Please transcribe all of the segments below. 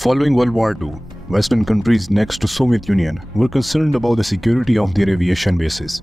Following World War II, Western countries next to Soviet Union were concerned about the security of their aviation bases.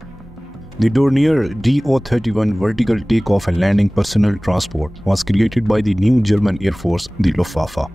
The Dornier Do-31 vertical takeoff and landing personnel transport was created by the new German Air Force, the Luftwaffe.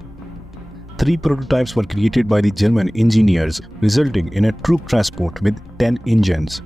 Three prototypes were created by the German engineers, resulting in a troop transport with 10 engines.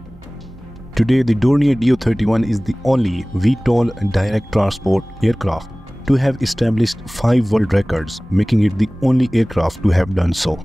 Today, the Dornier Do-31 is the only VTOL direct transport aircraft to have established five world records, making it the only aircraft to have done so.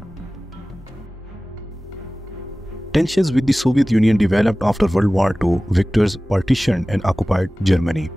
Tensions with the Soviet Union developed after World War II, victors partitioned and occupied Germany.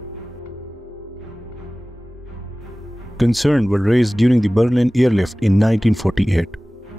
Concerns were raised during the Berlin airlift in 1948,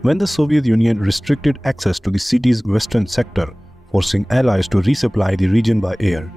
when the Soviet Union restricted access to the city's western sector, forcing allies to resupply the region by air.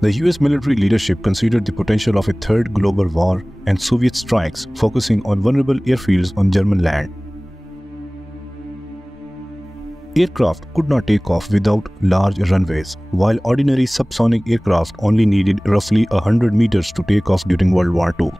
The US military leadership considered the potential of a third global war and Soviet strikes focusing on vulnerable airfields on German land. Aircraft could not take off without large runways, while ordinary subsonic aircraft only needed roughly 100 meters to take off during World War II.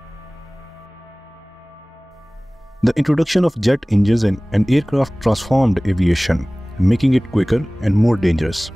The introduction of jet engines and, aircraft transformed aviation, making it quicker and more dangerous.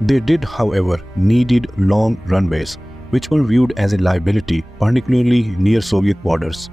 They did, however, needed long runways, which were viewed as a liability, particularly near Soviet borders.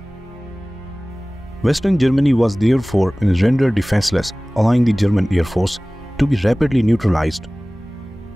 Western Germany was therefore rendered defenseless, allowing the German Air Force to be rapidly neutralized.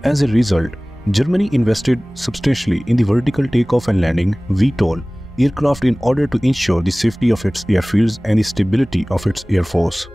As a result, Germany invested substantially in the vertical takeoff and landing VTOL aircraft in order to ensure the safety of its airfields and the stability of its air force.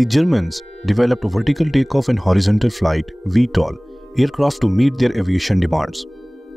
The Germans developed vertical takeoff and horizontal flight VTOL aircraft to meet their aviation demands.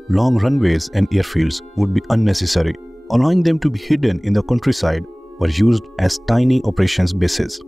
Long runways and airfields would be unnecessary, allowing them to be hidden in the countryside or used as tiny operations bases.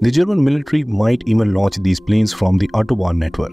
The German military might even launch these planes from the Autobahn network.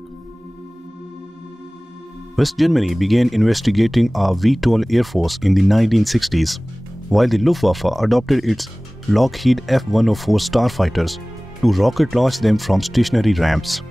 West Germany began investigating a VTOL air force in the 1960s, while the Luftwaffe adopted its Lockheed F-104 starfighters to rocket launch them from stationary ramps.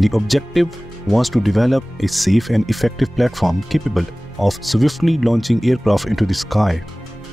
The objective was to develop a safe and effective platform capable of swiftly launching aircraft into the sky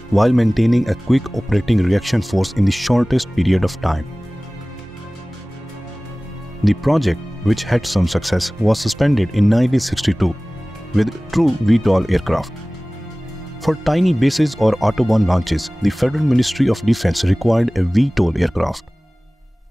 while maintaining a quick operating reaction force in the shortest period of time. The project, which had some success, was suspended in 1962 with true VTOL aircraft. For tiny bases or Autobahn launches, the Federal Ministry of Defense required a VTOL aircraft.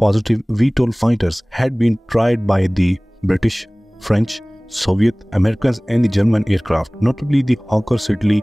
Positive VTOL fighters had been tried by the British, French, Soviet, Americans and the German aircraft, notably the Hawker Siddeley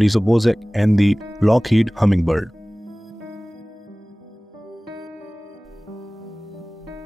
Rizobozek and the Lockheed Hummingbird.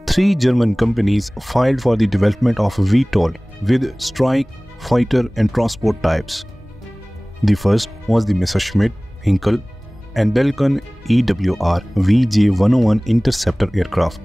Three German companies filed for the development of VTOL with strike, fighter and transport types. The first was the Messerschmitt, Heinkel, and Bölkow EWR VJ101 interceptor aircraft.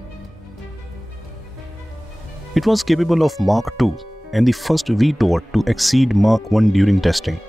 It was capable of Mach 2 and the first VTOL to exceed Mach 1 during testing.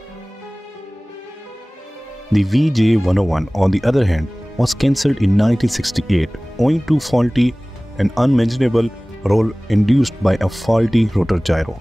The VJ101, on the other hand, was cancelled in 1968 owing to faulty and unmanageable roll induced by a faulty rotor gyro.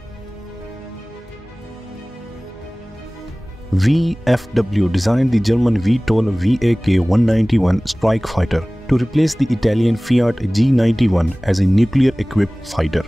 VFW designed the German VTOL VAK-191 strike fighter to replace the Italian Fiat G91 as a nuclear-equipped fighter.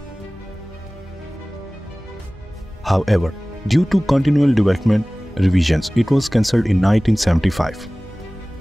However, due to continual development revisions, it was cancelled in 1975.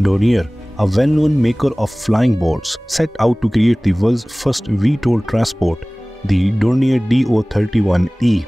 Dornier, a well-known maker of flying boats, set out to create the world's first VTOL transport, the Dornier Do-31E,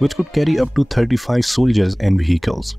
which could carry up to 35 soldiers and vehicles.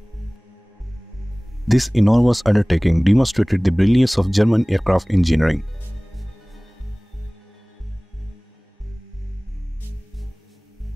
This enormous undertaking demonstrated the brilliance of German aircraft engineering.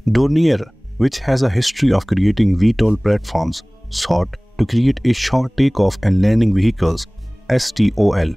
Dornier, which has a history of creating VTOL platforms, sought to create a short takeoff and landing vehicles STOL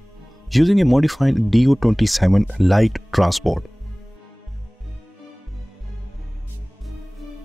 using a modified Do-27 light transport.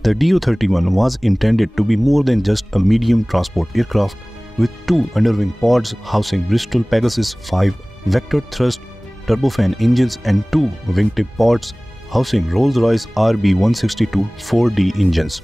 The Do-31 was intended to be more than just a medium transport aircraft with two underwing pods housing Bristol Pegasus 5 vector thrust turbofan engines and two wingtip pods housing Rolls-Royce RB162 4D engines.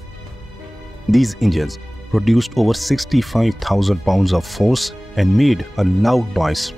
These engines produced over 65,000 pounds of force and made a loud noise.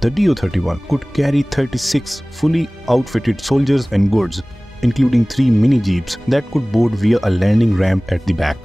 The Do-31 could carry 36 fully outfitted soldiers and goods, including three mini jeeps that could board via a landing ramp at the back.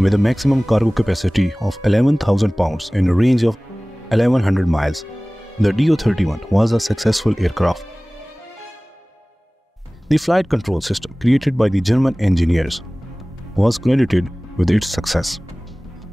With a maximum cargo capacity of 11,000 pounds and a range of 1100 miles, the Do-31 was a successful aircraft. The flight control system created by the German engineers was credited with its success.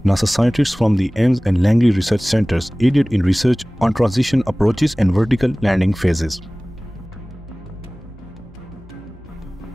NASA scientists from the Ames and Langley research centers aided in research on transition approaches and vertical landing phases.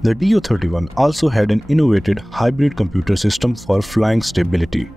The Do-31 also had an innovative hybrid computer system for flying stability.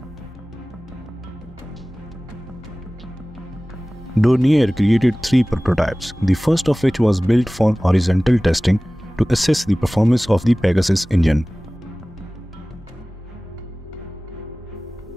Dornier created three prototypes, the first of which was built for horizontal testing to assess the performance of the Pegasus engine.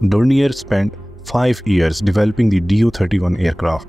Dornier spent five years developing the Do-31 aircraft,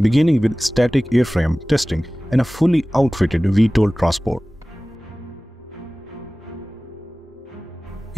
beginning with static airframe testing and a fully outfitted VTOL transport.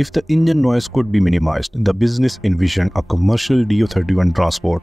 If the engine noise could be minimized, the business envisioned a commercial Do-31 transport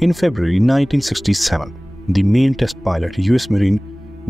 in February 1967, the main test pilot, US Marine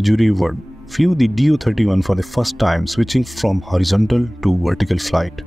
Drury Wood, flew the Do-31 for the first time, switching from horizontal to vertical flight.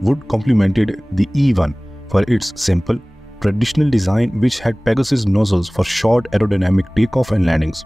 Wood complimented the E-1 for its simple, traditional design which had Pegasus nozzles for short aerodynamic takeoff and landings.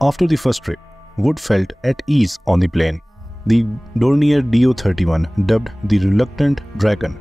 After the first trip, Wood felt at ease on the plane. The Dornier Do-31, dubbed the Reluctant Dragon,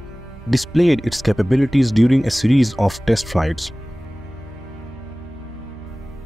displayed its capabilities during a series of test flights.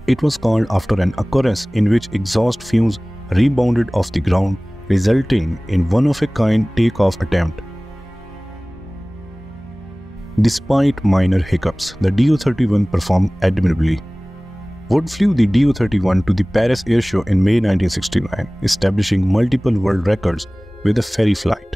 It was called after an occurrence in which exhaust fumes rebounded off the ground, resulting in one-of-a-kind takeoff attempt. Despite minor hiccups, the Do-31 performed admirably. Wood flew the Do-31 to the Paris Air Show in May 1969, establishing multiple world records with a ferry flight.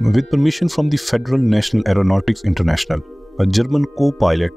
With permission from the Federal National Aeronautics International, a German co-pilot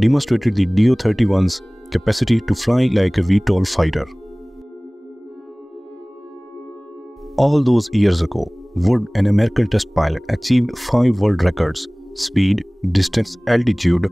demonstrated the Do-31's capacity to fly like a VTOL fighter. All those years ago, Wood, an American test pilot, achieved five world records speed, distance, altitude,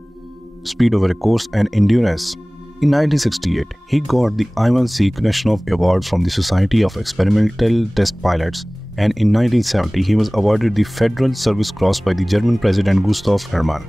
speed over a course, and endurance. In 1968, he got the Ivan C. Krasnov Award from the Society of Experimental Test Pilots and in 1970 he was awarded the Federal Service Cross by the German President Gustav Heinemann.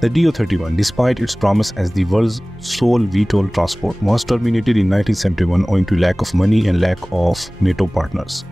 The Do-31, despite its promise as the world's sole VTOL transport, was terminated in 1971 owing to lack of money and lack of NATO partners.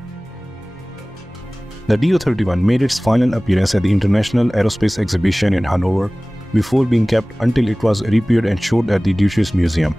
The Do-31 made its final appearance at the International Aerospace Exhibition in Hanover before being kept until it was repaired and showed at the Deutsches Museum.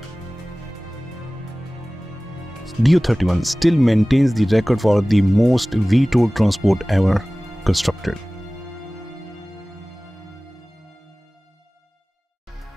Do-31 still maintains the record for the most VTOL transport ever constructed.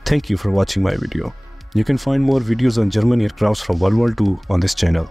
Thank you for watching my video. You can find more videos on German aircrafts from World War II on this channel.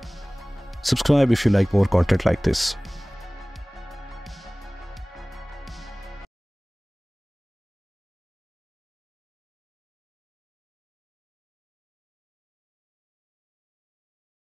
Subscribe if you like more content like this.